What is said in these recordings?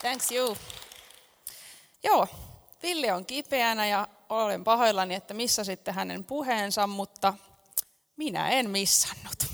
Thanks you. Joo, Ville on kipeänä ja olen pahoillani, että missä sitten hänen puheensa, mutta minä en missannut,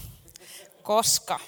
koska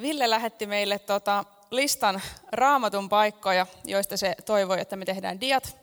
Ville lähetti meille tota listan raamatun paikkoja, joista se toivoi, että me tehdään diat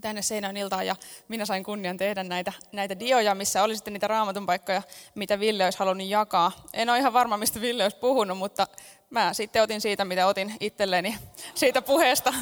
tänne Seinäön iltaan ja minä sain kunnian tehdä näitä, näitä dioja, missä oli sitten niitä raamatun paikkoja, mitä Ville olisi halunnut jakaa. En ole ihan varma, mistä Ville olisi puhunut, mutta mä sitten otin siitä, mitä otin itselleni siitä puheesta.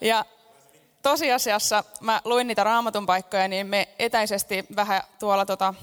Ja tosiasiassa mä luin niitä raamatun paikkoja, niin me etäisesti vähän tuolla tota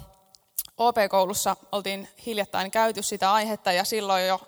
OP-koulussa oltiin hiljattain käyty sitä aihetta ja silloin jo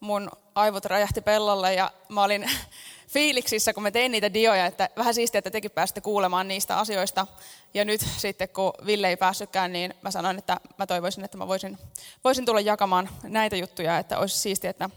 mun aivot räjähti pellolle ja mä olin fiiliksissä, kun mä tein niitä dioja, että vähän siistiä, että tekin pääsitte kuulemaan niistä asioista. Ja nyt sitten, kun Ville ei päässytkään, niin mä sanoin, että mä toivoisin, että mä voisin, voisin tulla jakamaan näitä juttuja, että olisi siistiä, että,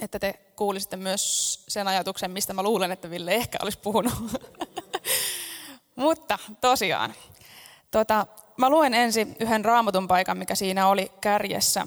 että te kuulisitte myös sen ajatuksen, mistä mä luulen, että Ville ehkä olisi puhunut. Mutta tosiaan, tota, mä luen ensin yhden raamatun paikan, mikä siinä oli kärjessä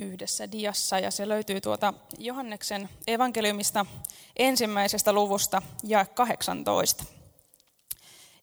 yhdessä diassa, ja se löytyy tuota Johanneksen evankeliumista ensimmäisestä luvusta ja 18.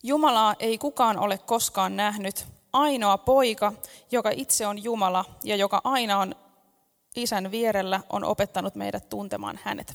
Jumalaa ei kukaan ole koskaan nähnyt, ainoa poika, joka itse on Jumala ja joka aina on isän vierellä, on opettanut meidät tuntemaan hänet.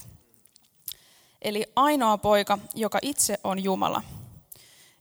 Eli ainoa poika, joka itse on Jumala.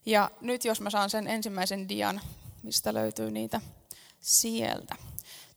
Ja nyt jos mä saan sen ensimmäisen dian, mistä löytyy niitä sieltä.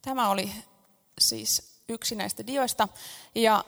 Tämä oli siis yksi näistä dioista. Ja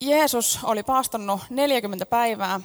Jeesus oli paastannut 40 päivää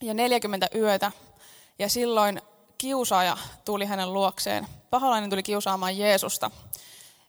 ja 40 yötä, ja silloin kiusaaja tuli hänen luokseen. Paholainen tuli kiusaamaan Jeesusta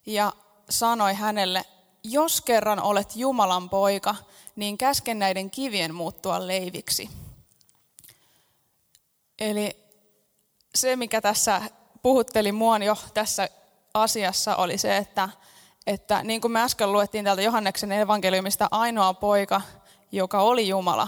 ja sanoi hänelle, jos kerran olet Jumalan poika, niin käsken näiden kivien muuttua leiviksi. Eli se, mikä tässä puhutteli mua jo tässä asiassa, oli se, että että niin kuin me äsken luettiin täältä Johanneksen evankeliumista, ainoa poika, joka oli Jumala,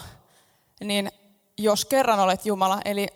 niin jos kerran olet Jumala, eli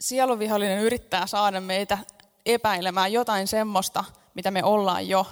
sieluvihollinen yrittää saada meitä epäilemään jotain semmoista, mitä me ollaan jo.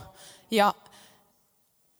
Ja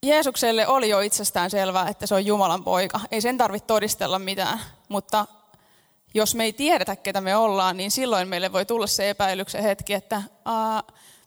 Jeesukselle oli jo itsestään selvää, että se on Jumalan poika. Ei sen tarvitse todistella mitään, mutta jos me ei tiedetä, ketä me ollaan, niin silloin meille voi tulla se epäilyksen hetki, että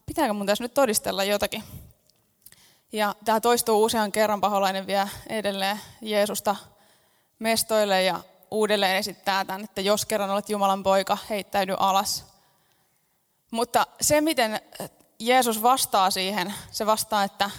pitääkö mun tässä nyt todistella jotakin. Ja tämä toistuu usean kerran, paholainen vie edelleen Jeesusta mestoille ja uudelleen esittää tämän, että jos kerran olet Jumalan poika, heittäydy alas. Mutta se, miten Jeesus vastaa siihen, se vastaa, että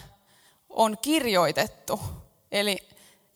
on kirjoitettu. Eli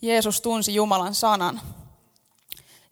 Jeesus tunsi Jumalan sanan.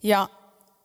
Ja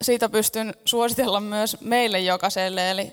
siitä pystyn suositella myös meille jokaiselle. Eli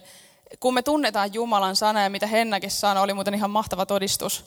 kun me tunnetaan Jumalan sana ja mitä Hennäkin sanoi, oli muuten ihan mahtava todistus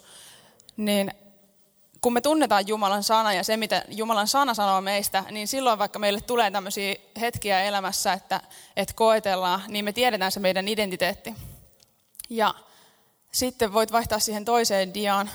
niin kun me tunnetaan Jumalan sana ja se, mitä Jumalan sana sanoo meistä, niin silloin vaikka meille tulee tämmöisiä hetkiä elämässä, että, että koetellaan, niin me tiedetään se meidän identiteetti. Ja sitten voit vaihtaa siihen toiseen diaan.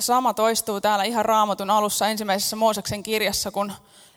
Sama toistuu täällä ihan raamatun alussa ensimmäisessä Mooseksen kirjassa, kun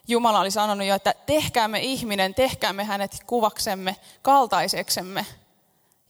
Jumala oli sanonut jo, että tehkäämme ihminen, tehkäämme hänet kuvaksemme, kaltaiseksemme.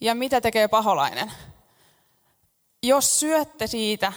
Ja mitä tekee paholainen? Jos syötte siitä,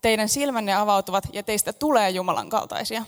teidän silmänne avautuvat ja teistä tulee Jumalan kaltaisia.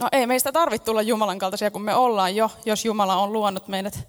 No ei meistä tarvitse tulla Jumalan kaltaisia, kun me ollaan jo, jos Jumala on luonut meidät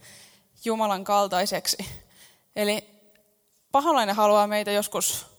Jumalan kaltaiseksi. Eli paholainen haluaa meitä joskus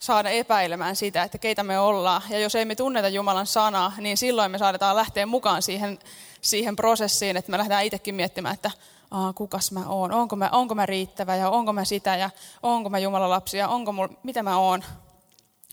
saada epäilemään sitä, että keitä me ollaan. Ja jos ei me tunneta Jumalan sanaa, niin silloin me saadaan lähteä mukaan siihen, siihen prosessiin, että me lähdetään itsekin miettimään, että Aa, kukas mä oon, onko mä, onko mä riittävä ja onko mä sitä ja onko mä Jumalan lapsi ja onko mul, mitä mä oon.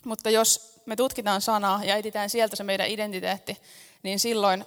Mutta jos me tutkitaan sanaa ja etsitään sieltä se meidän identiteetti, niin silloin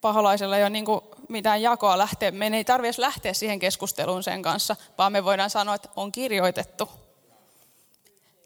paholaisella ei ole niin mitään jakoa lähteä. Meidän ei tarvitse lähteä siihen keskusteluun sen kanssa, vaan me voidaan sanoa, että on kirjoitettu.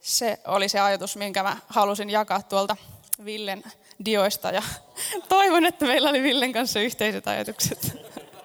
Se oli se ajatus, minkä mä halusin jakaa tuolta Villen dioista ja toivon, että meillä oli Villen kanssa yhteiset ajatukset.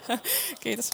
Kiitos.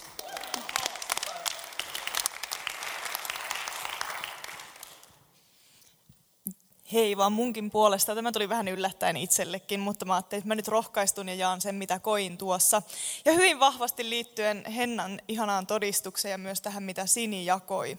Hei vaan munkin puolesta. Tämä tuli vähän yllättäen itsellekin, mutta mä ajattelin, että mä nyt rohkaistun ja jaan sen, mitä koin tuossa. Ja hyvin vahvasti liittyen Hennan ihanaan todistukseen ja myös tähän, mitä Sini jakoi.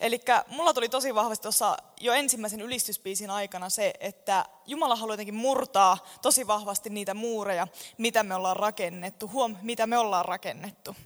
Eli mulla tuli tosi vahvasti tuossa jo ensimmäisen ylistyspiisin aikana se, että Jumala haluaa jotenkin murtaa tosi vahvasti niitä muureja, mitä me ollaan rakennettu. Huom, mitä me ollaan rakennettu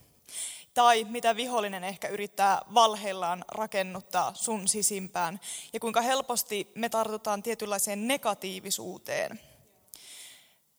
tai mitä vihollinen ehkä yrittää valheillaan rakennuttaa sun sisimpään, ja kuinka helposti me tartutaan tietynlaiseen negatiivisuuteen.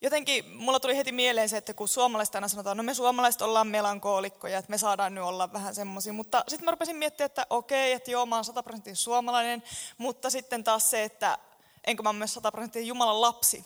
Jotenkin mulla tuli heti mieleen se, että kun suomalaiset aina sanotaan, no me suomalaiset ollaan melankoolikkoja, että me saadaan nyt olla vähän semmoisia, mutta sitten mä rupesin miettimään, että okei, että joo, mä oon 100 prosenttia suomalainen, mutta sitten taas se, että enkö mä oon myös 100 prosenttia Jumalan lapsi.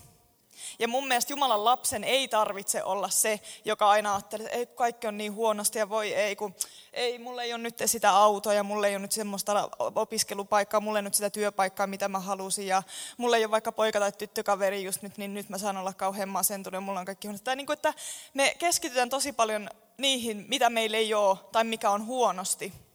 Ja mun mielestä Jumalan lapsen ei tarvitse olla se, joka aina ajattelee, että ei, kaikki on niin huonosti ja voi ei, kun ei, mulla ei ole nyt sitä autoa ja mulla ei ole nyt semmoista opiskelupaikkaa, mulla ei nyt sitä työpaikkaa, mitä mä halusin ja mulla ei ole vaikka poika tai tyttökaveri just nyt, niin nyt mä saan olla kauhean masentunut ja mulla on kaikki huonosti. Tai niin kuin, että me keskitytään tosi paljon niihin, mitä meillä ei ole tai mikä on huonosti.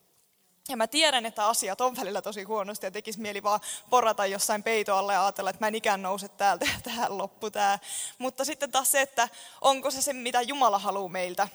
Ja mä tiedän, että asiat on välillä tosi huonosti ja tekisi mieli vaan porata jossain peitoalle ja ajatella, että mä en ikään nouse täältä ja tähän loppu tää. Mutta sitten taas se, että onko se se, mitä Jumala haluaa meiltä.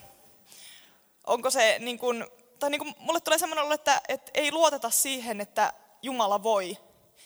Onko se niin kuin, tai niin kuin mulle tulee semmoinen olo, että, että ei luoteta siihen, että Jumala voi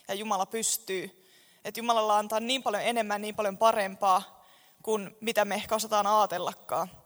ja Jumala pystyy. Että Jumalalla antaa niin paljon enemmän, niin paljon parempaa kuin mitä me ehkä osataan ajatellakaan.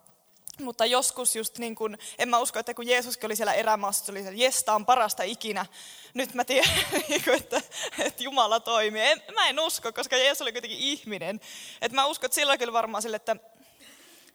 Mutta joskus just niin kuin, en mä usko, että kun Jeesuskin oli siellä erämaassa, se oli se, että on parasta ikinä. Nyt mä tiedän, niinku, että, että Jumala toimii. En, mä en usko, koska Jeesus oli kuitenkin ihminen. Et mä uskon, että sillä kyllä varmaan sille, että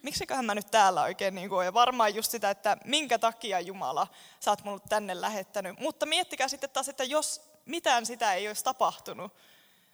miksiköhän mä nyt täällä oikein niin kuin, ja varmaan just sitä, että minkä takia Jumala sä oot mulle tänne lähettänyt. Mutta miettikää sitten taas, että jos mitään sitä ei olisi tapahtunut,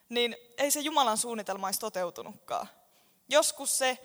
niin ei se Jumalan suunnitelma olisi toteutunutkaan. Joskus se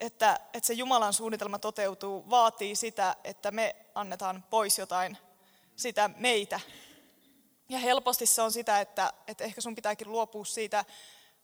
että, että se Jumalan suunnitelma toteutuu, vaatii sitä, että me annetaan pois jotain sitä meitä. Ja helposti se on sitä, että, että ehkä sun pitääkin luopua siitä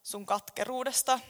sun katkeruudesta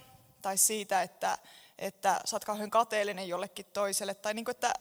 tai siitä, että, että sä oot kauhean kateellinen jollekin toiselle. Tai niin kuin, että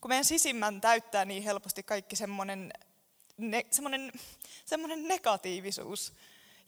kun meidän sisimmän täyttää niin helposti kaikki semmoinen, ne, negatiivisuus,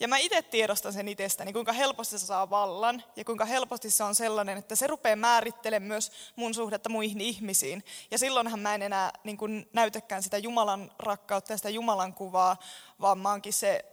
ja mä itse tiedostan sen itsestäni, kuinka helposti se saa vallan ja kuinka helposti se on sellainen, että se rupeaa määrittelemään myös mun suhdetta muihin ihmisiin. Ja silloinhan mä en enää niin kuin näytäkään sitä Jumalan rakkautta ja sitä Jumalan kuvaa, vaan mä oonkin se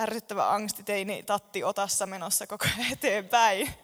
ärsyttävä angstiteini tatti otassa menossa koko ajan eteenpäin.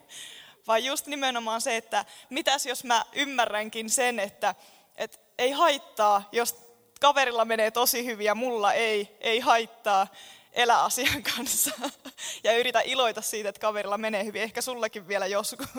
Vaan just nimenomaan se, että mitäs jos mä ymmärränkin sen, että, että ei haittaa, jos kaverilla menee tosi hyvin ja mulla ei, ei haittaa elä asian kanssa ja yritä iloita siitä, että kaverilla menee hyvin. Ehkä sullakin vielä joskus.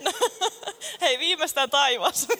No, hei, viimeistään taivas.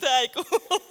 Tämä ei kuulu.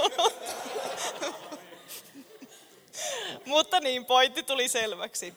Mutta niin, pointti tuli selväksi.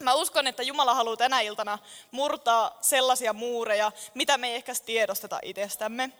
Mä uskon, että Jumala haluaa tänä iltana murtaa sellaisia muureja, mitä me ei ehkä tiedosteta itsestämme.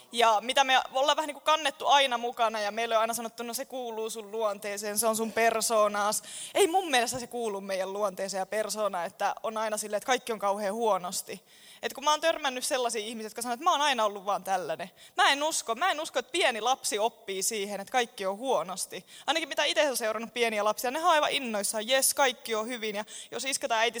Ja mitä me ollaan vähän niin kuin kannettu aina mukana ja meille on aina sanottu, no se kuuluu sun luonteeseen, se on sun persoonaas. Ei mun mielestä se kuulu meidän luonteeseen ja persoonaan, että on aina silleen, että kaikki on kauhean huonosti. Et kun mä oon törmännyt sellaisia ihmisiä, jotka sanoo, että mä oon aina ollut vaan tällainen. Mä en usko, mä en usko, että pieni lapsi oppii siihen, että kaikki on huonosti. Ainakin mitä itse on seurannut pieniä lapsia, ne on aivan innoissaan, jes, kaikki on hyvin. Ja jos iskä tai äiti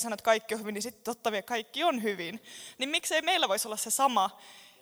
sanoo, että kaikki on hyvin, niin sitten totta vielä kaikki on hyvin. Niin miksei meillä voisi olla se sama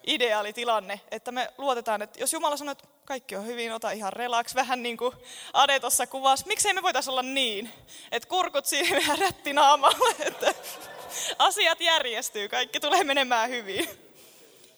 ideaali tilanne, että me luotetaan, että jos Jumala sanoo, että kaikki on hyvin, ota ihan relax, vähän niin kuin Ade tuossa kuvasi. Miksei me voitaisiin olla niin, että kurkut siihen vähän rätti naamalle, että asiat järjestyy, kaikki tulee menemään hyvin.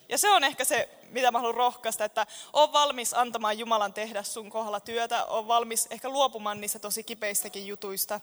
Ja se on ehkä se, mitä mä haluan rohkaista, että on valmis antamaan Jumalan tehdä sun kohdalla työtä, on valmis ehkä luopumaan niistä tosi kipeistäkin jutuista.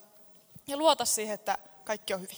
Ja luota siihen, että kaikki on hyvin.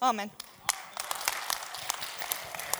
Amen.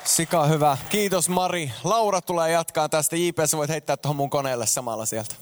Sika hyvä. Kiitos Mari. Laura tulee jatkaa tästä. JP, sä voit heittää tuohon mun koneelle samalla sieltä.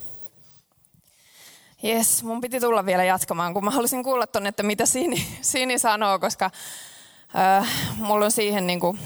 Jes, mun piti tulla vielä jatkamaan, kun mä halusin kuulla tonne, että mitä Sini, Sini sanoo, koska äh, mulla on siihen niin kuin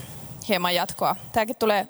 hieman jatkoa. Tämäkin tulee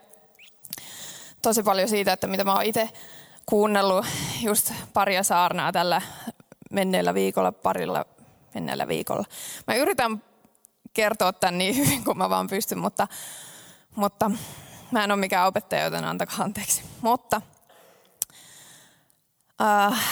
tosi paljon siitä, että mitä mä oon itse kuunnellut just paria saarnaa tällä menneellä viikolla, parilla menneellä viikolla. Mä yritän kertoa tämän niin hyvin kuin mä vaan pystyn, mutta Mutta mä en ole mikään opettaja, joten antakaa anteeksi. Mutta äh,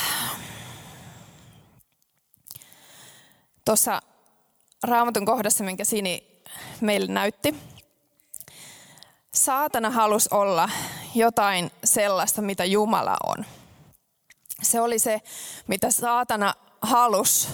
tuossa raamatun kohdassa, minkä Sini meille näytti, saatana halusi olla jotain sellaista, mitä Jumala on. Se oli se, mitä saatana halusi.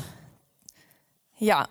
Ja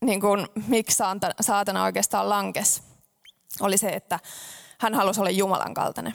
niin kuin, miksi saatana oikeastaan lankes, oli se, että hän halusi olla Jumalan kaltainen.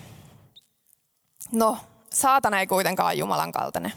No, saatana ei kuitenkaan ole Jumalan kaltainen,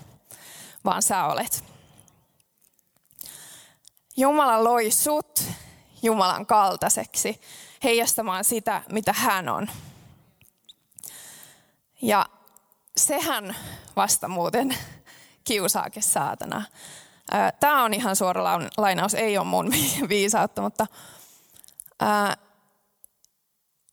vaan sä olet. Jumala loi sut Jumalan kaltaiseksi, heijastamaan sitä, mitä hän on. Ja sehän vasta muuten kiusaakin saatana. Tämä on ihan suora lainaus, ei ole mun viisautta, mutta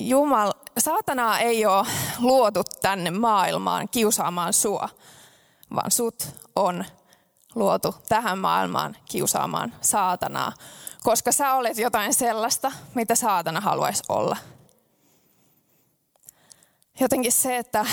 Jumal, saatanaa ei ole luotu tänne maailmaan kiusaamaan sua, vaan sut on luotu tähän maailmaan kiusaamaan saatanaa, koska sä olet jotain sellaista, mitä saatana haluaisi olla. Jotenkin se, että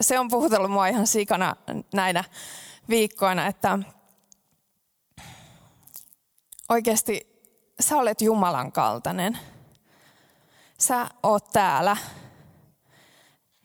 se on puhutellut mua ihan sikana näinä viikkoina, että oikeasti sä olet Jumalan kaltainen. Sä oot täällä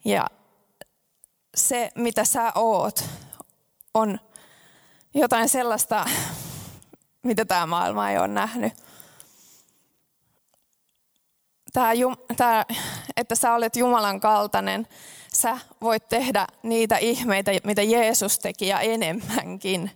ja se, mitä sä oot, on jotain sellaista, mitä tämä maailma ei ole nähnyt. Tämä, tämä, että sä olet Jumalan kaltainen, sä voit tehdä niitä ihmeitä, mitä Jeesus teki ja enemmänkin.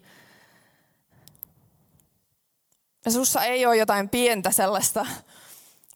Ja sussa ei ole jotain pientä sellaista,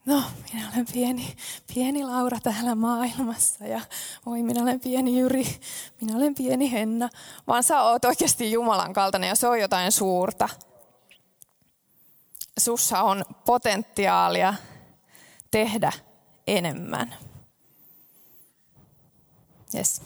no minä olen pieni, pieni Laura täällä maailmassa ja voi minä olen pieni Jyri, minä olen pieni Henna. Vaan sä oot oikeasti Jumalan kaltainen ja se on jotain suurta. Sussa on potentiaalia tehdä enemmän. Yes.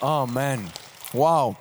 Amen. Wow.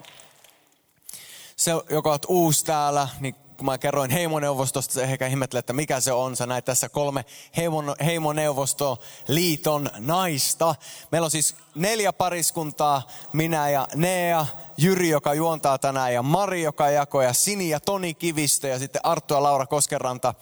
Se, joka on uusi täällä, niin kun mä kerroin heimoneuvostosta, se ehkä ihmettelee, että mikä se on. Sä näet tässä kolme heimon, heimoneuvosto-liiton naista. Meillä on siis neljä pariskuntaa, minä ja Nea, Jyri, joka juontaa tänään, ja Mari, joka jakoi, ja Sini ja Toni Kivistö, ja sitten Arttu ja Laura Koskeranta.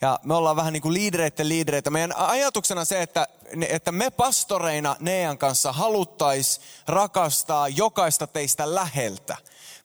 Ja me ollaan vähän niin kuin liidereiden liidereitä. Meidän ajatuksena se, että, että me pastoreina Nean kanssa haluttais rakastaa jokaista teistä läheltä.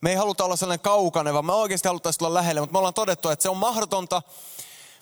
Me ei haluta olla sellainen kaukainen, vaan me oikeasti haluttaisiin tulla lähelle, mutta me ollaan todettu, että se on mahdotonta,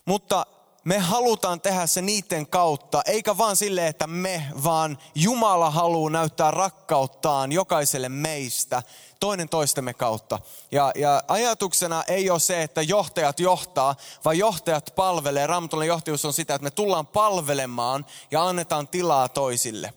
mutta me halutaan tehdä se niiden kautta, eikä vaan sille, että me, vaan Jumala haluaa näyttää rakkauttaan jokaiselle meistä toinen toistemme kautta. Ja, ja ajatuksena ei ole se, että johtajat johtaa, vaan johtajat palvelee. Raamatullinen johtajuus on sitä, että me tullaan palvelemaan ja annetaan tilaa toisille.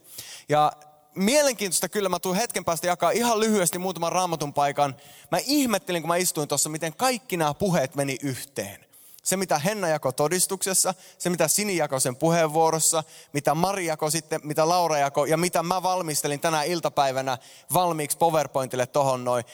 Ja mielenkiintoista kyllä, mä tuun hetken päästä jakaa ihan lyhyesti muutaman raamatun paikan. Mä ihmettelin, kun mä istuin tuossa, miten kaikki nämä puheet meni yhteen. Se, mitä Henna jakoi todistuksessa, se, mitä Sini jakoi sen puheenvuorossa, mitä Mari jakoi sitten, mitä Laura jakoi ja mitä mä valmistelin tänä iltapäivänä valmiiksi PowerPointille tohon noin.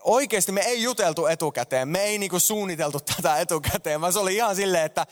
Oikeasti me ei juteltu etukäteen, me ei niinku suunniteltu tätä etukäteen, vaan se oli ihan silleen, että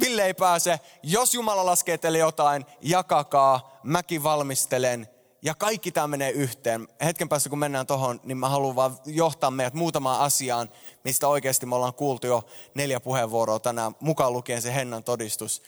Ville ei pääse, jos Jumala laskee teille jotain, jakakaa, mäkin valmistelen, ja kaikki tämä menee yhteen. Hetken päästä kun mennään tuohon, niin mä haluan vaan johtaa meidät muutamaan asiaan, mistä oikeasti me ollaan kuultu jo neljä puheenvuoroa tänään, mukaan lukien se Hennan todistus.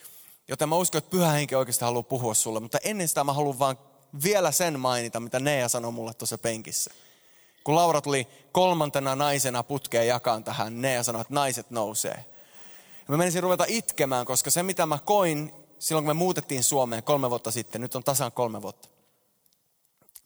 Joten mä uskon, että pyhä henki oikeasti haluaa puhua sulle. Mutta ennen sitä mä haluan vaan vielä sen mainita, mitä Nea sanoi mulle tuossa penkissä. Kun Laura tuli kolmantena naisena putkeen jakaan tähän, Nea sanoi, että naiset nousee. Ja mä menisin ruveta itkemään, koska se mitä mä koin silloin, kun me muutettiin Suomeen kolme vuotta sitten, nyt on tasan kolme vuotta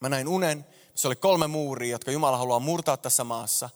Mä näin unen, se oli kolme muuria, jotka Jumala haluaa murtaa tässä maassa,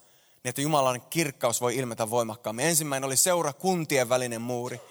niin että Jumalan kirkkaus voi ilmetä voimakkaammin. Ensimmäinen oli seurakuntien välinen muuri,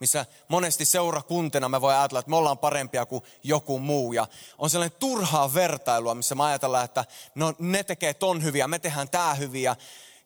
missä monesti seurakuntena me voi ajatella, että me ollaan parempia kuin joku muu. Ja on sellainen turhaa vertailua, missä me ajatellaan, että no ne tekee ton hyviä, me tehdään tää hyviä.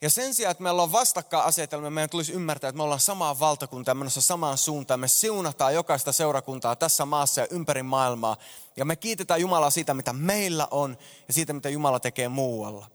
Ja sen sijaan, että meillä on vastakkain asetelma, meidän tulisi ymmärtää, että me ollaan samaa valtakuntaa menossa samaan suuntaan. Me siunataan jokaista seurakuntaa tässä maassa ja ympäri maailmaa. Ja me kiitetään Jumalaa siitä, mitä meillä on ja siitä, mitä Jumala tekee muualla.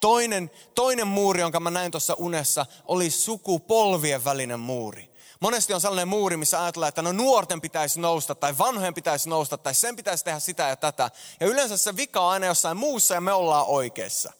Toinen, toinen muuri, jonka mä näin tuossa unessa, oli sukupolvien välinen muuri. Monesti on sellainen muuri, missä ajatellaan, että no nuorten pitäisi nousta tai vanhojen pitäisi nousta tai sen pitäisi tehdä sitä ja tätä. Ja yleensä se vika on aina jossain muussa ja me ollaan oikeassa.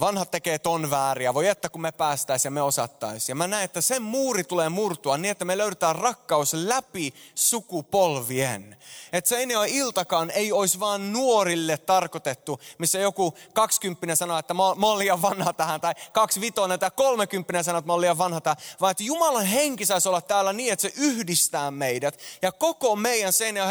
Vanhat tekee ton vääriä, voi että kun me päästäisiin ja me osattaisiin. Ja mä näen, että sen muuri tulee murtua niin, että me löydetään rakkaus läpi sukupolvien. Että se ei ole iltakaan ei olisi vaan nuorille tarkoitettu, missä joku kaksikymppinen sanoo, että mä, oon liian vanha tähän, tai kaksi vitonen tai kolmekymppinen sanoo, että mä oon liian vanha tähän, vaan että Jumalan henki saisi olla täällä niin, että se yhdistää meidät ja koko meidän Seinäjoen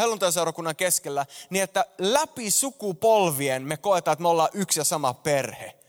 helluntaiseurakunnan keskellä, niin että läpi sukupolvien me koetaan, että me ollaan yksi ja sama perhe.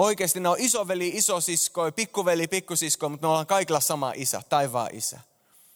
Oikeasti ne on isoveli, isosisko, pikkuveli, pikkusisko, mutta me ollaan kaikilla sama isä, taivaan isä.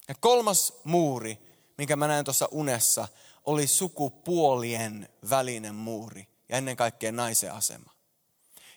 Ja kolmas muuri, minkä mä näen tuossa unessa, oli sukupuolien välinen muuri ja ennen kaikkea naisen asema.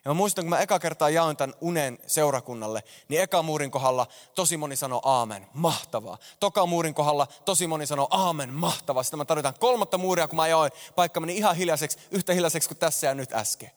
Ja mä muistan, kun mä eka kertaa jaoin tämän unen seurakunnalle, niin eka muurin kohdalla tosi moni sanoi aamen, mahtavaa. Toka muurin kohdalla tosi moni sanoi aamen, mahtavaa. Sitten mä tarvitaan kolmatta muuria, kun mä jaoin, paikka meni ihan hiljaiseksi, yhtä hiljaiseksi kuin tässä ja nyt äsken.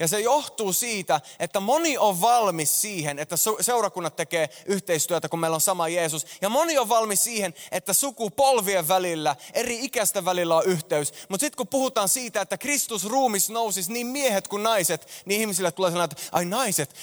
Ja se johtuu siitä, että moni on valmis siihen, että seurakunnat tekee yhteistyötä, kun meillä on sama Jeesus. Ja moni on valmis siihen, että sukupolvien välillä, eri ikäisten välillä on yhteys. Mutta sitten kun puhutaan siitä, että Kristus ruumis nousisi niin miehet kuin naiset, niin ihmisille tulee sellainen, että ai naiset,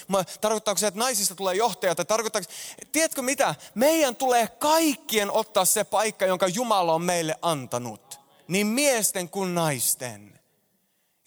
tarkoittaako se, että naisista tulee johtajat? Tai tarkoittaako, tiedätkö mitä? Meidän tulee kaikkien ottaa se paikka, jonka Jumala on meille antanut. Niin miesten kuin naisten.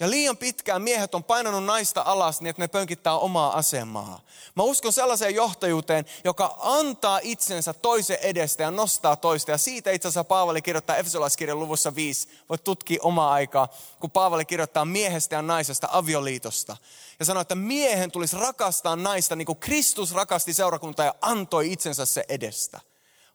Ja liian pitkään miehet on painanut naista alas niin, että ne pönkittää omaa asemaa. Mä uskon sellaiseen johtajuuteen, joka antaa itsensä toisen edestä ja nostaa toista. Ja siitä itse asiassa Paavali kirjoittaa Efesolaiskirjan luvussa 5. Voit tutkia omaa aikaa, kun Paavali kirjoittaa miehestä ja naisesta avioliitosta. Ja sanoo, että miehen tulisi rakastaa naista niin kuin Kristus rakasti seurakuntaa ja antoi itsensä se edestä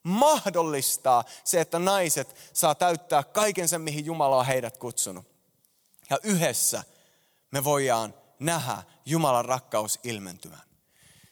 mahdollistaa se, että naiset saa täyttää kaiken sen, mihin Jumala on heidät kutsunut. Ja yhdessä me voidaan nähdä Jumalan rakkaus ilmentyvän.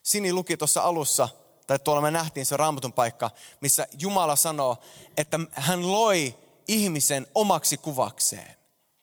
Sini luki tuossa alussa, tai tuolla me nähtiin se raamatun paikka, missä Jumala sanoo, että hän loi ihmisen omaksi kuvakseen.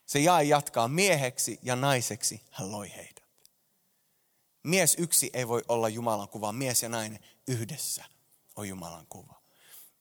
Se jäi jatkaa mieheksi ja naiseksi hän loi heidät. Mies yksi ei voi olla Jumalan kuva, mies ja nainen yhdessä on Jumalan kuva.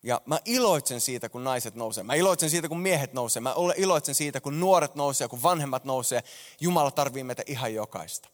Ja mä iloitsen siitä, kun naiset nousee. Mä iloitsen siitä, kun miehet nousee. Mä iloitsen siitä, kun nuoret nousee, kun vanhemmat nousee. Jumala tarvii meitä ihan jokaista.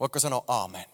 Voitko sanoa aamen?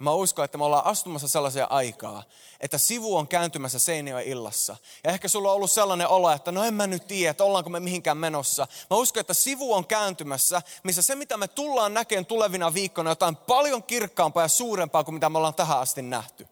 Mä uskon, että me ollaan astumassa sellaisia aikaa, että sivu on kääntymässä Seinäjoen illassa. Ja ehkä sulla on ollut sellainen olo, että no en mä nyt tiedä, että ollaanko me mihinkään menossa. Mä uskon, että sivu on kääntymässä, missä se mitä me tullaan näkemään tulevina viikkoina, jotain paljon kirkkaampaa ja suurempaa kuin mitä me ollaan tähän asti nähty.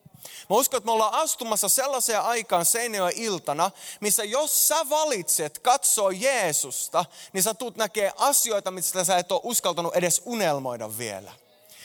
Mä uskon, että me ollaan astumassa sellaiseen aikaan Seinäjoen iltana, missä jos sä valitset katsoa Jeesusta, niin sä tuut näkee asioita, mistä sä et ole uskaltanut edes unelmoida vielä.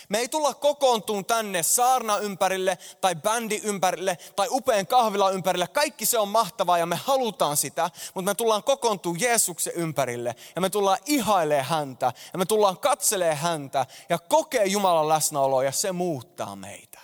Me ei tulla kokoontuun tänne saarna ympärille tai bändi ympärille tai upean kahvila ympärille. Kaikki se on mahtavaa ja me halutaan sitä, mutta me tullaan kokoontuun Jeesuksen ympärille ja me tullaan ihailee häntä ja me tullaan katselee häntä ja kokee Jumalan läsnäoloa ja se muuttaa meitä.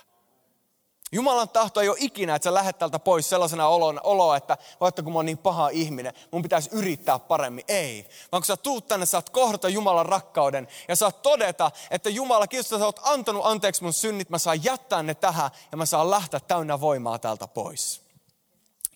Jumalan tahto ei ole ikinä, että sä lähdet täältä pois sellaisena oloa, että vaikka kun mä oon niin paha ihminen, mun pitäisi yrittää paremmin. Ei. Vaan kun sä tuut tänne, saat kohdata Jumalan rakkauden ja saat todeta, että Jumala, kiitos, että sä oot antanut anteeksi mun synnit, mä saan jättää ne tähän ja mä saan lähteä täynnä voimaa täältä pois.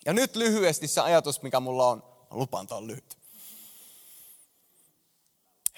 Ja nyt lyhyesti se ajatus, mikä mulla on. Mä lupaan, on lyhyt.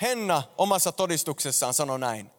Henna omassa todistuksessaan sanoi näin.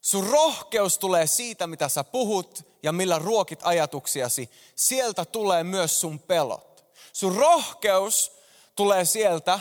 Sun rohkeus tulee siitä, mitä sä puhut ja millä ruokit ajatuksiasi. Sieltä tulee myös sun pelot. Sun rohkeus tulee sieltä,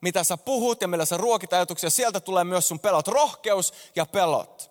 mitä sä puhut ja millä sä ruokit ajatuksia. Sieltä tulee myös sun pelot. Rohkeus ja pelot.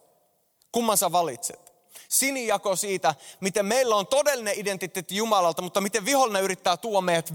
Kumman sä valitset? sinijako siitä, miten meillä on todellinen identiteetti Jumalalta, mutta miten vihollinen yrittää tuoda meidät,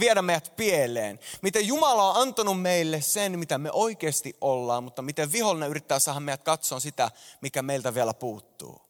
viedä meidät pieleen. Miten Jumala on antanut meille sen, mitä me oikeasti ollaan, mutta miten vihollinen yrittää saada meidät katsoa sitä, mikä meiltä vielä puuttuu.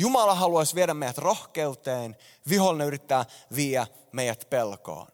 Jumala haluaisi viedä meidät rohkeuteen, vihollinen yrittää viedä meidät pelkoon.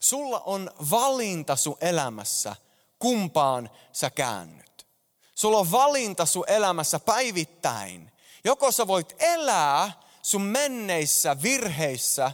Sulla on valinta sun elämässä, kumpaan sä käännyt. Sulla on valinta sun elämässä päivittäin. Joko sä voit elää sun menneissä virheissä,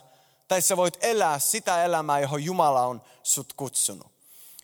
tai sä voit elää sitä elämää, johon Jumala on sut kutsunut.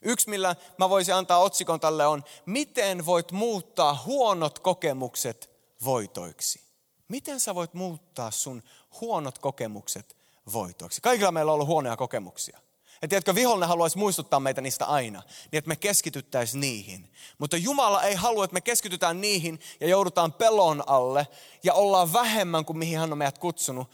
Yksi, millä mä voisin antaa otsikon tälle on, miten voit muuttaa huonot kokemukset voitoiksi. Miten sä voit muuttaa sun huonot kokemukset voitoiksi? Kaikilla meillä on ollut huonoja kokemuksia. Ja tiedätkö, vihollinen haluaisi muistuttaa meitä niistä aina, niin että me keskityttäisiin niihin. Mutta Jumala ei halua, että me keskitytään niihin ja joudutaan pelon alle ja ollaan vähemmän kuin mihin hän on meidät kutsunut.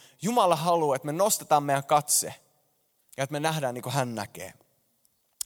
Jumala haluaa, että me nostetaan meidän katse ja että me nähdään niin kuin hän näkee.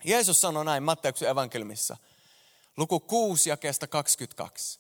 Jeesus sanoi näin Matteuksen evankeliumissa, luku 6 ja kestä 22.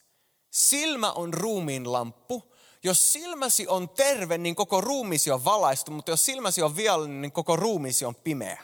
Silmä on ruumiin lamppu. Jos silmäsi on terve, niin koko ruumisi on valaistu, mutta jos silmäsi on viallinen, niin koko ruumisi on pimeä.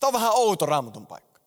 Tämä on vähän outo raamatun paikka.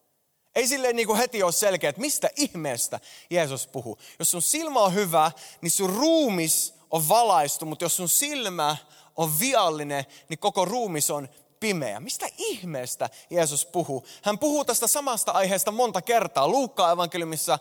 Ei silleen niin kuin heti ole selkeä, että mistä ihmeestä Jeesus puhuu. Jos sun silmä on hyvä, niin sun ruumis on valaistu, mutta jos sun silmä on viallinen, niin koko ruumis on pimeä. Mistä ihmeestä Jeesus puhuu? Hän puhuu tästä samasta aiheesta monta kertaa. Luukkaan evankeliumissa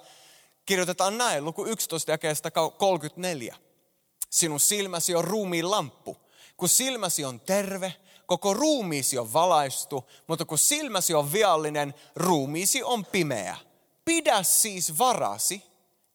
kirjoitetaan näin, luku 11 jakeesta 34. Sinun silmäsi on ruumiin lamppu. Kun silmäsi on terve, koko ruumiisi on valaistu, mutta kun silmäsi on viallinen, ruumiisi on pimeä. Pidä siis varasi,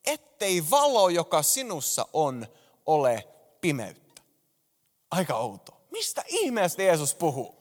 ettei valo, joka sinussa on, ole pimeyttä. Aika outo. Mistä ihmeestä Jeesus puhuu?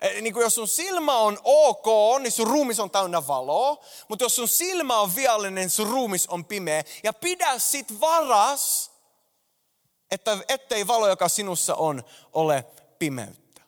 E, niin kuin jos sun silmä on ok, niin sun ruumis on täynnä valoa. Mutta jos sun silmä on viallinen, niin sun ruumis on pimeä. Ja pidä sit varas, että ettei valo, joka sinussa on, ole pimeyttä.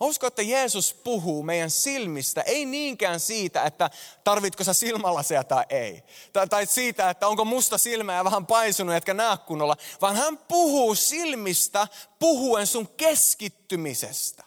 Usko, että Jeesus puhuu meidän silmistä, ei niinkään siitä, että tarvitko sä silmälaseja tai ei. Tai, tai siitä, että onko musta silmä ja vähän paisunut, etkä näe kunnolla. Vaan hän puhuu silmistä puhuen sun keskittymisestä.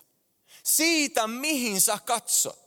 Siitä, mihin sä katsot.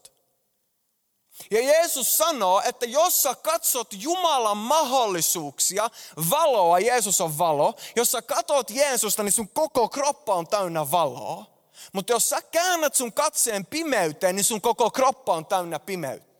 Ja Jeesus sanoo, että jos sä katsot Jumalan mahdollisuuksia, valoa, Jeesus on valo. Jos sä katot Jeesusta, niin sun koko kroppa on täynnä valoa. Mutta jos sä käännät sun katseen pimeyteen, niin sun koko kroppa on täynnä pimeyttä.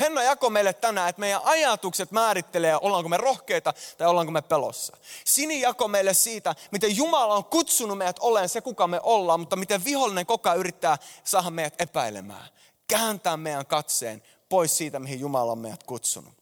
Henna jako meille tänään, että meidän ajatukset määrittelee, ollaanko me rohkeita tai ollaanko me pelossa. Sini jako meille siitä, miten Jumala on kutsunut meidät olemaan se, kuka me ollaan, mutta miten vihollinen koko ajan yrittää saada meidät epäilemään. Kääntää meidän katseen pois siitä, mihin Jumala on meidät kutsunut.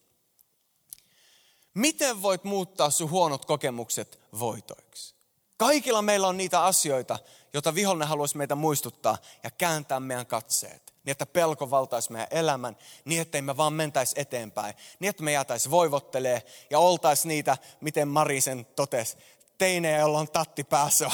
Miten voit muuttaa sun huonot kokemukset voitoiksi? Kaikilla meillä on niitä asioita, jota vihollinen haluaisi meitä muistuttaa ja kääntää meidän katseet. Niin, että pelko valtaisi meidän elämän, niin ettei me vaan mentäisi eteenpäin. Niin, että me jäätäisi voivottelee ja oltaisi niitä, miten Marisen totesi, teinejä, joilla on tatti päässä.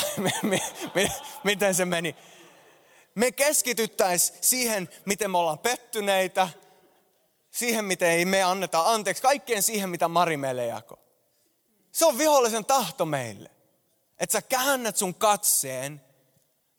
miten se meni? Me keskityttäisi siihen, miten me ollaan pettyneitä, siihen, miten ei me anneta anteeksi, kaikkeen siihen, mitä Mari meille jako. Se on vihollisen tahto meille. Että sä käännät sun katseen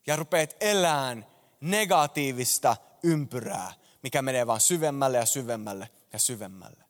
ja rupeat elään negatiivista ympyrää, mikä menee vaan syvemmälle ja syvemmälle ja syvemmälle.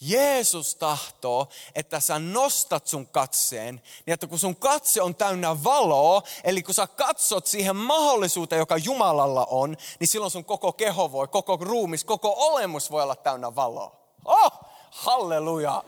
Jeesus tahtoo, että sä nostat sun katseen, niin että kun sun katse on täynnä valoa, eli kun sä katsot siihen mahdollisuuteen, joka Jumalalla on, niin silloin sun koko keho voi, koko ruumis, koko olemus voi olla täynnä valoa. Oh, halleluja!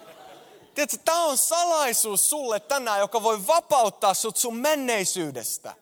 Tiedätkö, tämä on salaisuus sulle tänään, joka voi vapauttaa sut sun menneisyydestä.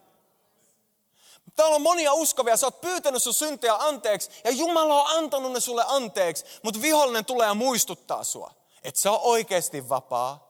Täällä on monia uskovia, sä oot pyytänyt sun syntejä anteeksi ja Jumala on antanut ne sulle anteeksi, mutta vihollinen tulee ja muistuttaa sua, että sä on oikeasti vapaa.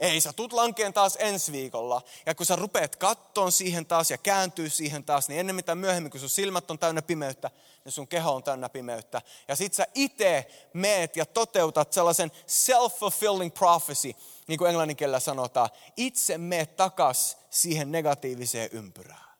Ei, sä tulet lankeen taas ensi viikolla. Ja kun sä rupeat kattoon siihen taas ja kääntyy siihen taas, niin ennen mitä myöhemmin, kun sun silmät on täynnä pimeyttä, niin sun keho on täynnä pimeyttä. Ja sit sä itse meet ja toteutat sellaisen self-fulfilling prophecy, niin kuin englanninkielellä sanotaan. Itse meet takas siihen negatiiviseen ympyrään.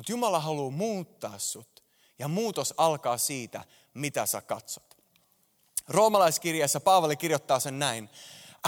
Mutta Jumala haluaa muuttaa sut. Ja muutos alkaa siitä, mitä sä katsot. Roomalaiskirjassa Paavali kirjoittaa sen näin.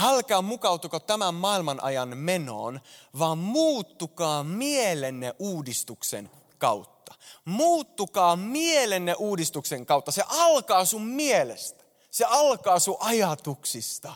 Älkää mukautuko tämän maailman ajan menoon, vaan muuttukaa mielenne uudistuksen kautta. Muuttukaa mielenne uudistuksen kautta. Se alkaa sun mielestä. Se alkaa sun ajatuksista.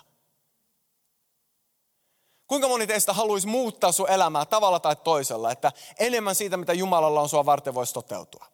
Kuinka moni teistä haluaisi muuttaa sun elämää tavalla tai toisella, että enemmän siitä, mitä Jumalalla on sua varten, voisi toteutua?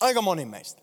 Aika moni meistä.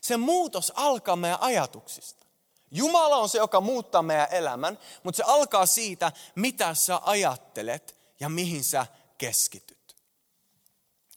Se muutos alkaa meidän ajatuksista. Jumala on se, joka muuttaa meidän elämän, mutta se alkaa siitä, mitä sä ajattelet ja mihin sä keskityt.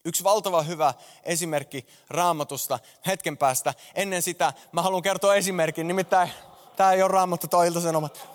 Yksi valtava hyvä esimerkki raamatusta hetken päästä. Ennen sitä mä haluan kertoa esimerkin, nimittäin tämä ei ole raamattu, tuo iltasanomat.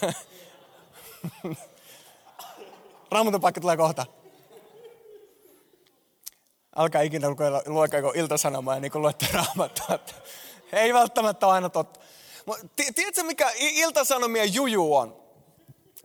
Raamatun paikka tulee kohta. Alkaa ikinä lukeeko iltasanomaa niin kuin luette raamattua. Ei välttämättä aina totta. Tiedätkö mikä iltasanomien juju on?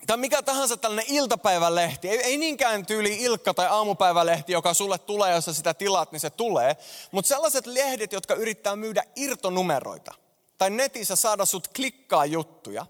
tai mikä tahansa tällainen iltapäivälehti, ei, ei niinkään tyyli Ilkka tai aamupäivälehti, joka sulle tulee, jos sä sitä tilaat, niin se tulee. Mutta sellaiset lehdet, jotka yrittää myydä irtonumeroita tai netissä saada sut klikkaa juttuja,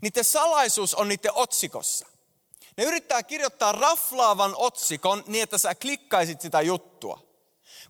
niiden salaisuus on niiden otsikossa. Ne yrittää kirjoittaa raflaavan otsikon niin, että sä klikkaisit sitä juttua.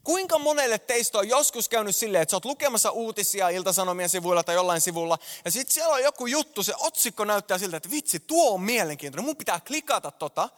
Kuinka monelle teistä on joskus käynyt silleen, että sä oot lukemassa uutisia iltasanomien sivuilla tai jollain sivulla, ja sitten siellä on joku juttu, se otsikko näyttää siltä, että vitsi, tuo on mielenkiintoinen, mun pitää klikata tota.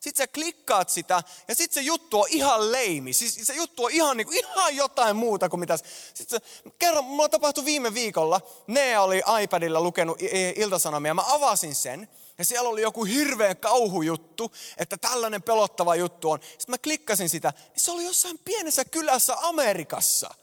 Sitten sä klikkaat sitä, ja sitten se juttu on ihan leimi. Siis se juttu on ihan, niin kuin, ihan jotain muuta kuin mitä... Sitten kerran, mulla tapahtui viime viikolla, ne oli iPadilla lukenut iltasanomia, mä avasin sen, ja siellä oli joku hirveän kauhujuttu, että tällainen pelottava juttu on. Sitten mä klikkasin sitä, niin se oli jossain pienessä kylässä Amerikassa.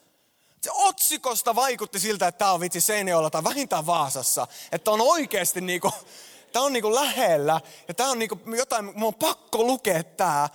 Se otsikosta vaikutti siltä, että tämä on vitsi Seinäjoella tai vähintään Vaasassa. Että on oikeasti niinku, tämä on niinku lähellä ja tämä on niinku jotain, mun on pakko lukea tämä.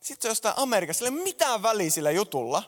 Sitten se jostain Amerikassa, sillä ei mitään väliä sillä jutulla.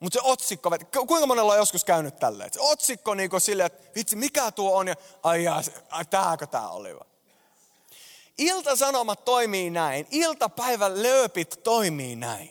Mutta se otsikko, kuinka monella on joskus käynyt tälleen? Se otsikko niinku silleen, että vitsi mikä tuo on ja ai jaa, tääkö tämä oli vai? Iltasanomat toimii näin, iltapäivän lööpit toimii näin.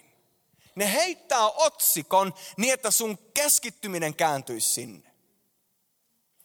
Ne heittää otsikon niin, että sun keskittyminen kääntyisi sinne.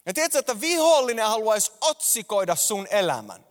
Ja tiedätkö, että vihollinen haluaisi otsikoida sun elämän.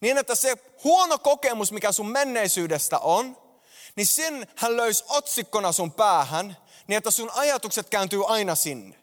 Niin, että se huono kokemus, mikä sun menneisyydestä on, niin sen hän löysi otsikkona sun päähän, niin että sun ajatukset kääntyy aina sinne.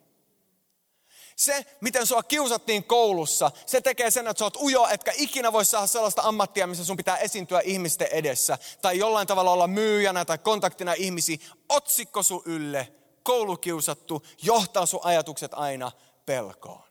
Se, miten sua kiusattiin koulussa, se tekee sen, että sä oot ujo, etkä ikinä voi saada sellaista ammattia, missä sun pitää esiintyä ihmisten edessä. Tai jollain tavalla olla myyjänä tai kontaktina ihmisiin. Otsikko sun ylle, koulukiusattu, johtaa sun ajatukset aina pelkoon.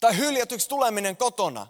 Tai hyljätyksi tuleminen kotona,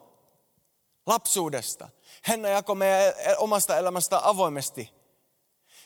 lapsuudesta. Henna jakoi meidän omasta elämästä avoimesti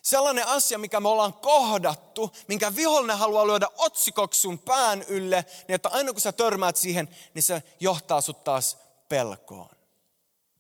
Sellainen asia, mikä me ollaan kohdattu, minkä vihollinen haluaa lyödä otsikoksi sun pään ylle, niin että aina kun sä törmäät siihen, niin se johtaa sut taas pelkoon.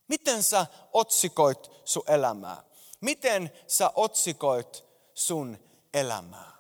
Miten sä otsikoit sun elämää? Miten sä otsikoit sun elämää?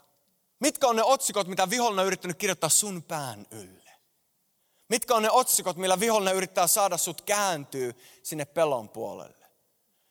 Mitkä on ne otsikot, mitä vihollinen on yrittänyt kirjoittaa sun pään ylle? Mitkä on ne otsikot, millä vihollinen yrittää saada sut kääntyä sinne pelon puolelle?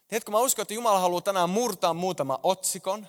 Tiedätkö, mä uskon, että Jumala haluaa tänään murtaa muutama otsikon,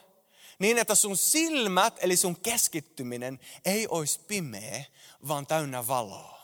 niin että sun silmät, eli sun keskittyminen, ei olisi pimeä, vaan täynnä valoa.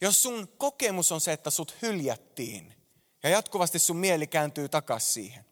Jos sun kokemus on se, että sut hyljättiin, ja jatkuvasti sun mieli kääntyy takaisin siihen,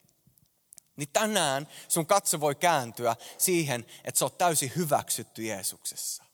niin tänään sun katse voi kääntyä siihen, että sä oot täysin hyväksytty Jeesuksessa.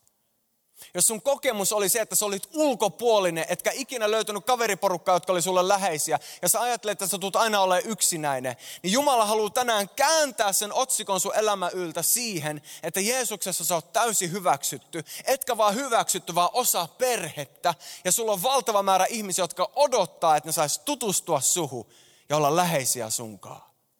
Jos sun kokemus oli se, että sä olit ulkopuolinen, etkä ikinä löytänyt kaveriporukkaa, jotka oli sulle läheisiä, ja sä ajattelet, että sä tulet aina ole yksinäinen, niin Jumala haluaa tänään kääntää sen otsikon sun elämä yltä siihen, että Jeesuksessa sä oot täysin hyväksytty, etkä vaan hyväksytty, vaan osa perhettä, ja sulla on valtava määrä ihmisiä, jotka odottaa, että ne sais tutustua suhu ja olla läheisiä sunkaan.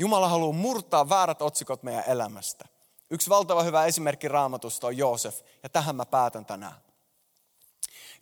Jumala haluaa murtaa väärät otsikot meidän elämästä. Yksi valtava hyvä esimerkki raamatusta on Joosef, ja tähän mä päätän tänään.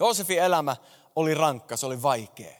Joosefin elämä oli rankka, se oli vaikea.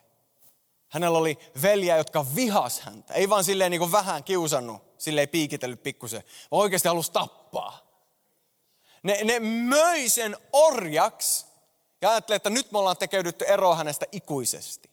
Hänellä oli veljiä, jotka vihas häntä. Ei vaan silleen niin kuin vähän kiusannut, silleen piikitellyt pikkusen, vaan oikeasti halusi tappaa. Ne, ne möi sen orjaksi ja ajatteli, että nyt me ollaan tekeydytty eroa hänestä ikuisesti.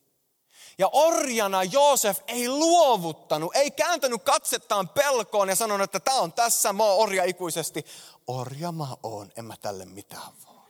Ja orjana Joosef ei luovuttanut, ei kääntänyt katsettaan pelkoon ja sanonut, että tämä on tässä, mä oon orja ikuisesti. Orja mä oon, en mä tälle mitään voi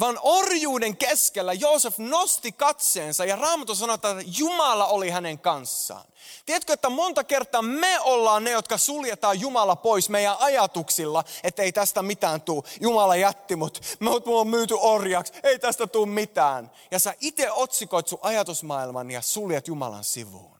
vaan orjuuden keskellä Joosef nosti katseensa ja Raamattu sanoo, että Jumala oli hänen kanssaan. Tiedätkö, että monta kertaa me ollaan ne, jotka suljetaan Jumala pois meidän ajatuksilla, että ei tästä mitään tuu. Jumala jätti mut, mut on myyty orjaksi, ei tästä tuu mitään. Ja sä itse otsikoit sun ajatusmaailman ja suljet Jumalan sivuun.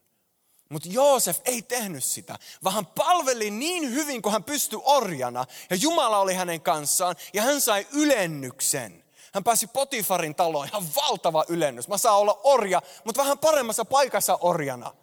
Mutta Joosef ei tehnyt sitä, vaan hän palveli niin hyvin kuin hän pystyi orjana. Ja Jumala oli hänen kanssaan ja hän sai ylennyksen. Hän pääsi Potifarin taloon, ihan valtava ylennys. Mä saan olla orja, mutta vähän paremmassa paikassa orjana.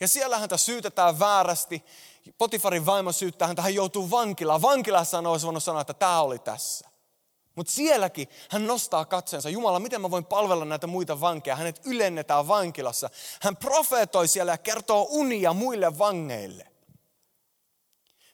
Ja siellä häntä syytetään väärästi. Potifarin vaimo syyttää häntä, hän joutuu vankilaan. Vankilassa hän olisi voinut sanoa, että tämä oli tässä. Mutta sielläkin hän nostaa katseensa. Jumala, miten mä voin palvella näitä muita vankeja? Hänet ylennetään vankilassa. Hän profeetoi siellä ja kertoo unia muille vangeille.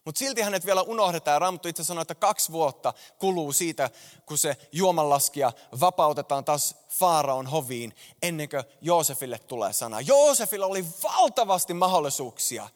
Mutta silti hänet vielä unohdetaan. Raamattu itse sanoo, että kaksi vuotta kuluu siitä, kun se juomanlaskija vapautetaan taas Faaraon hoviin, ennen kuin Joosefille tulee sana. Joosefilla oli valtavasti mahdollisuuksia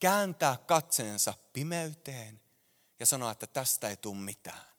kääntää katseensa pimeyteen ja sanoa, että tästä ei tule mitään.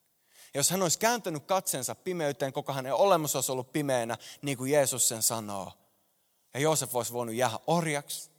Ja jos hän olisi kääntänyt katseensa pimeyteen, koko hänen olemus olisi ollut pimeänä, niin kuin Jeesus sen sanoo. Ja Joosef olisi voinut jäädä orjaksi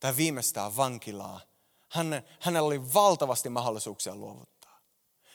tai viimeistään vankilaan. Hän, hänellä oli valtavasti mahdollisuuksia luovuttaa.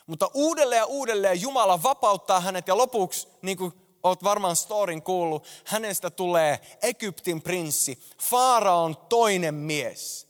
Mutta uudelleen ja uudelleen Jumala vapauttaa hänet ja lopuksi, niin kuin olet varmaan storin kuullut, hänestä tulee Egyptin prinssi, Faaraon toinen mies.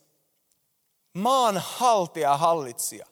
Maan haltija hallitsija.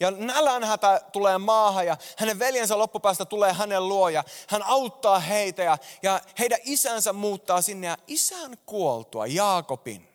Ja nälänhätä tulee maahan ja hänen veljensä loppupäästä tulee hänen luoja. Hän auttaa heitä ja, ja heidän isänsä muuttaa sinne. Ja isän kuoltua, Jaakobin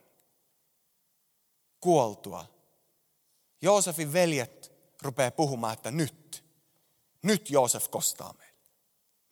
kuoltua, Joosefin veljet rupeaa puhumaan, että nyt, nyt Joosef kostaa meille.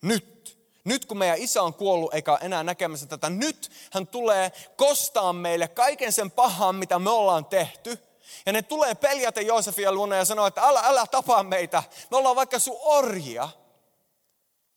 Nyt. Nyt kun meidän isä on kuollut eikä enää näkemässä tätä, nyt hän tulee kostaa meille kaiken sen pahan, mitä me ollaan tehty – ja ne tulee peljätä Joosefia luona ja sanoo, että älä, älä tapaa meitä. Me ollaan vaikka sun orjia.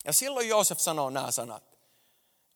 Ja silloin Joosef sanoo nämä sanat.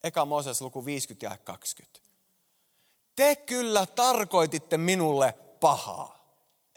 Eka Mooses luku 50 ja 20. Te kyllä tarkoititte minulle pahaa.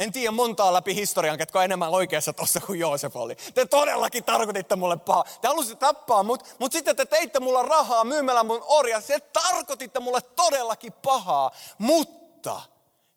En tiedä montaa läpi historian, ketkä on enemmän oikeassa tuossa kuin Joosef oli. Te todellakin tarkoititte mulle pahaa. Te halusitte tappaa mut, mutta sitten te teitte mulla rahaa myymällä mun orja. Se tarkoititte mulle todellakin pahaa. Mutta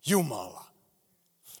Jumala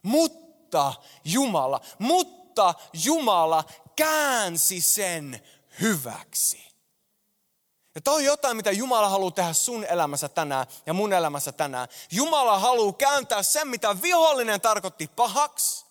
mutta Jumala, mutta Jumala käänsi sen hyväksi. Ja tämä on jotain, mitä Jumala haluaa tehdä sun elämässä tänään ja mun elämässä tänään. Jumala haluaa kääntää sen, mitä vihollinen tarkoitti pahaksi.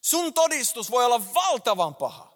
Sun todistus voi olla valtavan paha.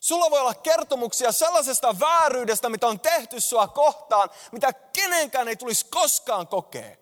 Sulla voi olla kertomuksia sellaisesta vääryydestä, mitä on tehty sua kohtaan, mitä kenenkään ei tulisi koskaan kokea.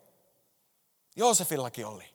Joosefillakin oli.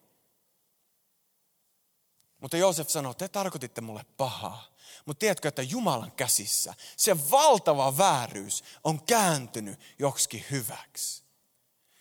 Mutta Joosef sanoi, te tarkoititte mulle pahaa. Mutta tiedätkö, että Jumalan käsissä se valtava vääryys on kääntynyt joksikin hyväksi.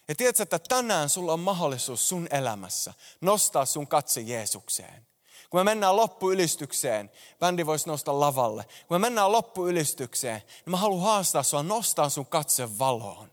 Ja tiedätkö, että tänään sulla on mahdollisuus sun elämässä nostaa sun katse Jeesukseen. Kun me mennään loppuylistykseen, bändi voisi nousta lavalle. Kun me mennään loppuylistykseen, niin mä haluan haastaa sua nostaa sun katse valoon.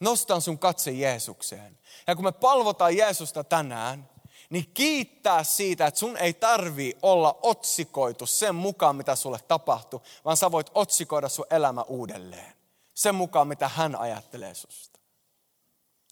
Nostaa sun katse Jeesukseen. Ja kun me palvotaan Jeesusta tänään, niin kiittää siitä, että sun ei tarvii olla otsikoitu sen mukaan, mitä sulle tapahtuu, vaan sä voit otsikoida sun elämä uudelleen. Sen mukaan, mitä hän ajattelee susta.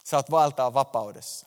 Sä oot vaeltaa vapaudessa.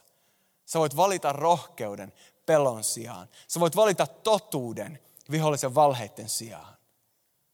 Sä voit valita rohkeuden pelon sijaan. Sä voit valita totuuden vihollisen valheiden sijaan.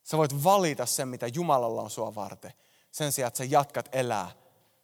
Sä voit valita sen, mitä Jumalalla on sua varten. Sen sijaan, että sä jatkat elää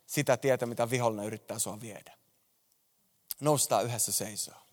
sitä tietä, mitä vihollinen yrittää sua viedä noustaa yhdessä seisoo.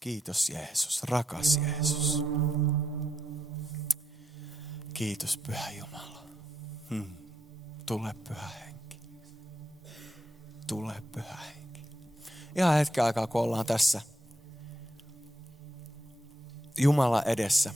Kiitos Jeesus, rakas Jeesus. Kiitos Pyhä Jumala. Hmm. Tule Pyhä Henki. Tule Pyhä Henki. Ihan hetken aikaa, kun ollaan tässä Jumala edessä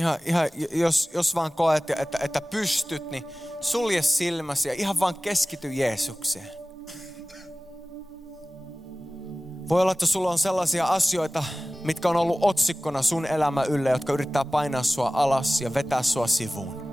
ihan, ihan jos, jos vaan koet, että, että pystyt, niin sulje silmäsi ja ihan vaan keskity Jeesukseen. Voi olla, että sulla on sellaisia asioita, mitkä on ollut otsikkona sun elämä ylle, jotka yrittää painaa sua alas ja vetää sua sivuun.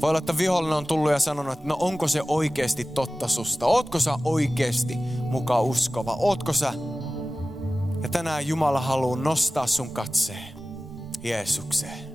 Voi olla, että vihollinen on tullut ja sanonut, että no onko se oikeasti totta susta? Ootko sä oikeasti mukaan uskova? Ootko sä ja tänään Jumala haluaa nostaa sun katseen Jeesukseen.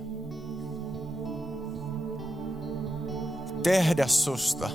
Tehdä susta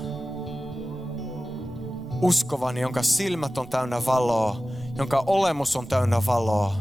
uskovan, jonka silmät on täynnä valoa, jonka olemus on täynnä valoa,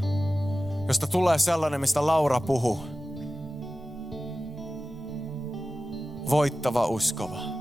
josta tulee sellainen, mistä Laura puhuu. Voittava uskova.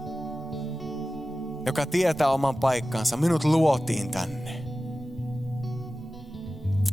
joka tietää oman paikkansa. Minut luotiin tänne.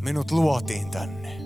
Minut luotiin tänne.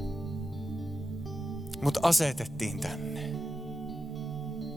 Mut asetettiin tänne.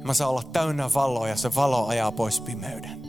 Mä saan olla täynnä valoa ja se valo ajaa pois pimeyden.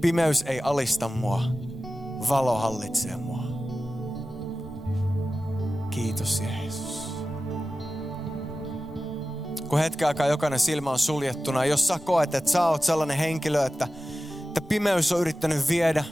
Pimeys ei alista mua, valo hallitsee mua. Kiitos Jeesus. Kun hetken aikaa jokainen silmä on suljettuna, jos sä koet, että sä oot sellainen henkilö, että, että pimeys on yrittänyt viedä,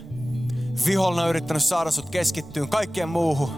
vihollinen on yrittänyt saada sut keskittyyn kaikkeen muuhun,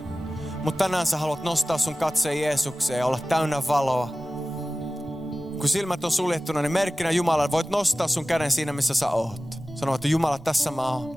mutta tänään sä haluat nostaa sun katseen Jeesukseen ja olla täynnä valoa. Kun silmät on suljettuna, niin merkkinä Jumala, voit nostaa sun käden siinä, missä sä oot. Sanoa, että Jumala, tässä mä oon.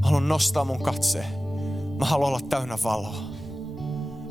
Mä haluan nostaa mun katseen. Mä haluan olla täynnä valoa.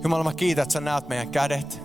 Jumala, mä kiitän, että sä näet meidän kädet.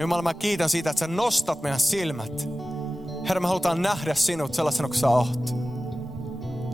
Jumala, mä kiitän siitä, että sä nostat meidän silmät. Herra, me halutaan nähdä sinut sellaisena kuin sä oot.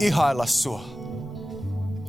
Ihailla sua.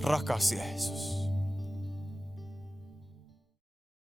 Rakas Jeesus.